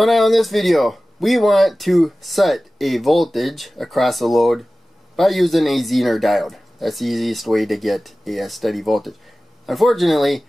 So now in this video, we want to set a voltage across a load by using a Zener diode. That's the easiest way to get a steady voltage. Unfortunately,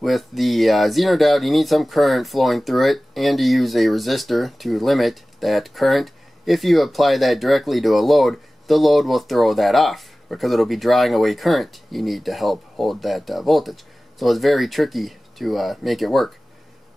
with the uh, Zener diode, you need some current flowing through it and to use a resistor to limit that current. If you apply that directly to a load, the load will throw that off because it'll be drawing away current you need to help hold that uh, voltage. So it's very tricky to uh, make it work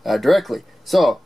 uh, directly. So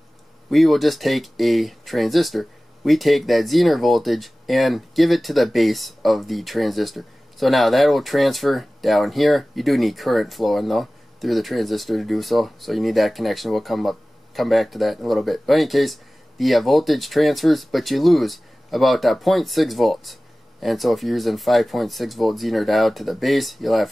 we will just take a transistor. We take that Zener voltage and give it to the base of the transistor. So now that will transfer down here. You do need current flowing though through the transistor to do so. So you need that connection. We'll come up, come back to that in a little bit. But in any case, the uh, voltage transfers, but you lose about uh, 0.6 volts. And so if you're using 5.6 volt Zener diode to the base, you'll have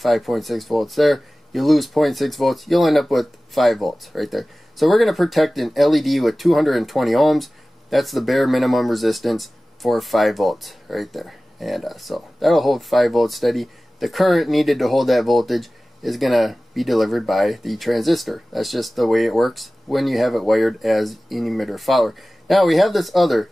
5.6 volts there. You lose 0.6 volts, you'll end up with 5 volts right there. So we're going to protect an LED with 220 ohms. That's the bare minimum resistance for 5 volts right there. And uh, so that'll hold 5 volts steady. The current needed to hold that voltage is going to be delivered by the transistor. That's just the way it works when you have it wired as an emitter follower. Now we have this other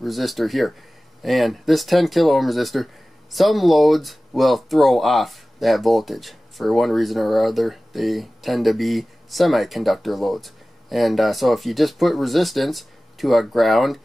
resistor here. And this 10 kilo ohm resistor, some loads will throw off that voltage for one reason or other. They tend to be semiconductor loads. And uh, so if you just put resistance to a ground,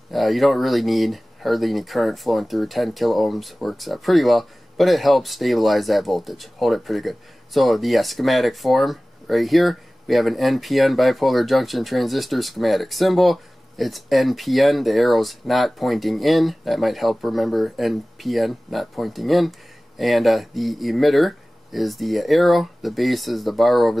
uh, you don't really need hardly any current flowing through. 10 kilo ohms works uh, pretty well, but it helps stabilize that voltage, hold it pretty good. So the uh, schematic form right here, we have an NPN bipolar junction transistor schematic symbol. It's NPN, the arrow's not pointing in. That might help remember NPN, not pointing in. And uh, the emitter is the arrow, the base is the bar over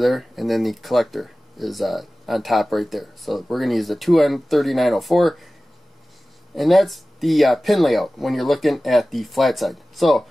there, and then the collector is uh, on top right there. So we're going to use the 2N3904 and that's the uh, pin layout when you're looking at the flat side. So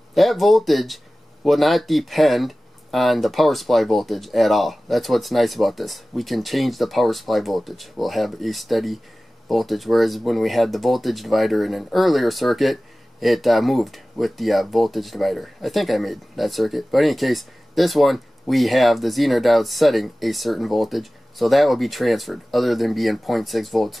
that voltage will not depend on the power supply voltage at all. That's what's nice about this. We can change the power supply voltage. We'll have a steady voltage whereas when we had the voltage divider in an earlier circuit it uh, moved with the uh, voltage divider. I think I made that circuit. But in any case, this one we have the Zener diode setting a certain voltage so that will be transferred, other than being 0.6 volts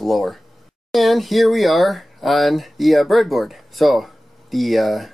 lower. And here we are on the uh, breadboard. So the uh,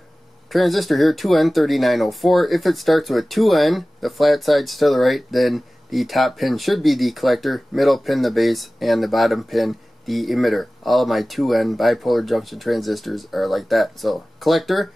transistor here, 2N3904, if it starts with 2N, the flat side's to the right, then the top pin should be the collector, middle pin the base, and the bottom pin the emitter. All of my 2N bipolar junction transistors are like that. So collector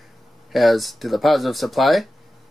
has to the positive supply,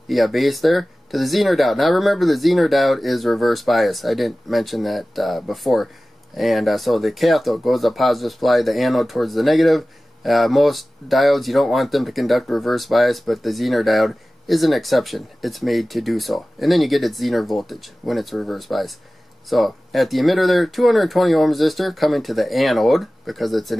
the uh, base there, to the Zener diode. Now remember the Zener diode is reverse bias. I didn't mention that uh, before. And uh, so the cathode goes to positive supply, the anode towards the negative. Uh, most diodes you don't want them to conduct reverse bias, but the Zener diode is an exception. It's made to do so. And then you get its Zener voltage when it's reverse bias. So at the emitter there, 220 ohm resistor coming to the anode because it's an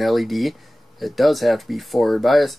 LED. It does have to be forward bias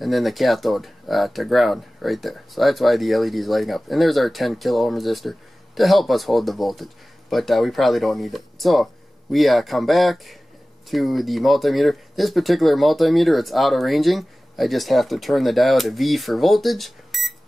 and then the cathode uh, to ground right there. So that's why the LED is lighting up. And there's our 10 kilo ohm resistor to help us hold the voltage. But uh, we probably don't need it. So we uh, come back to the multimeter. This particular multimeter, it's auto ranging. I just have to turn the dial to V for voltage.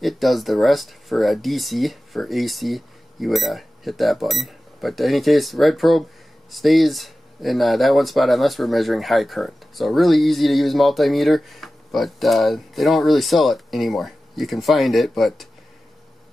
It does the rest. For a DC, for AC, you would uh, hit that button. But in any case, red probe stays in uh, that one spot unless we're measuring high current. So really easy to use multimeter but uh, they don't really sell it anymore. You can find it, but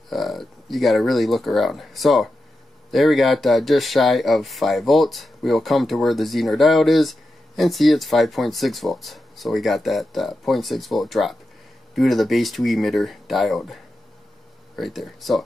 uh, you got to really look around. So there we got uh, just shy of 5 volts. We will come to where the Zener diode is and see it's 5.6 volts. So we got that uh, 0.6 volt drop due to the base 2 emitter diode right there. So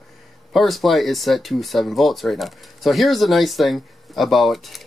power supply is set to 7 volts right now. So here's the nice thing about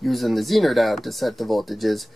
using the Zener diode to set the voltages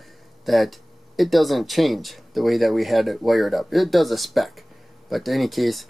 that it doesn't change the way that we had it wired up. It does a spec. But in any case,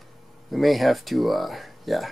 we may have to, uh, yeah,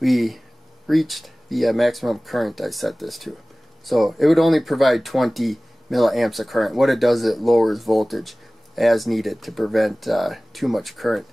we reached the uh, maximum current I set this to. So it would only provide 20 milliamps of current. What it does, it lowers voltage as needed to prevent uh, too much current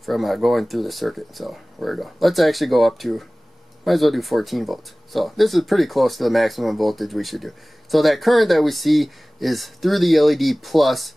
from uh, going through the circuit. So where we go. Let's actually go up to, might as well do 14 volts. So this is pretty close to the maximum voltage we should do. So that current that we see is through the LED plus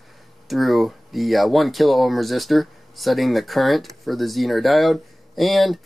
through the uh, 1 kilo ohm resistor setting the current for the Zener diode and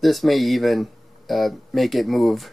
this may even uh, make it move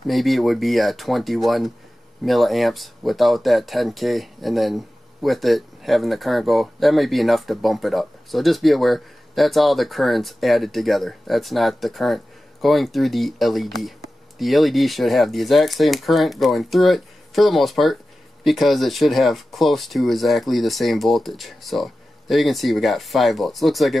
maybe it would be a 21 milliamps without that 10k and then with it having the current go that might be enough to bump it up so just be aware that's all the currents added together that's not the current going through the LED the LED should have the exact same current going through it for the most part because it should have close to exactly the same voltage. So there you can see we got 5 volts. Looks like it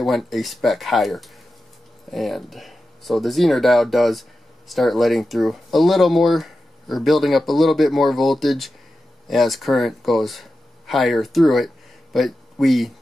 went a spec higher. And so the Zener diode does start letting through a little more or building up a little bit more voltage as current goes higher through it. But we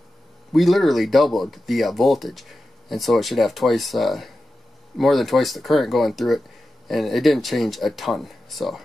we literally doubled the uh, voltage. And so it should have twice uh, more than twice the current going through it and it didn't change a ton. So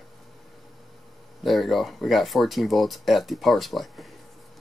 there we go. We got 14 volts at the power supply.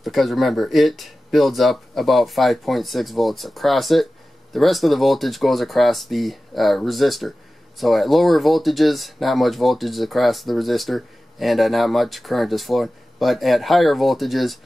Because remember it builds up about 5.6 volts across it. The rest of the voltage goes across the uh, resistor. So at lower voltages, not much voltage across the resistor and uh, not much current is flowing. But at higher voltages,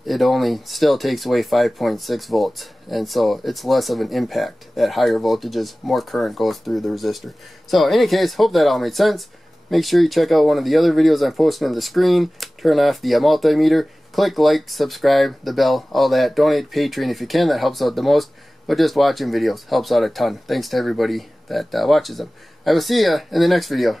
it only still takes away 5.6 volts. And so it's less of an impact. At higher voltages, more current goes through the resistor. So in any case, hope that all made sense. Make sure you check out one of the other videos I'm posting on the screen. Turn off the uh, multimeter. Click like, subscribe, the bell, all that. Donate Patreon if you can. That helps out the most. But just watching videos helps out a ton. Thanks to everybody that uh, watches them. I will see you in the next video.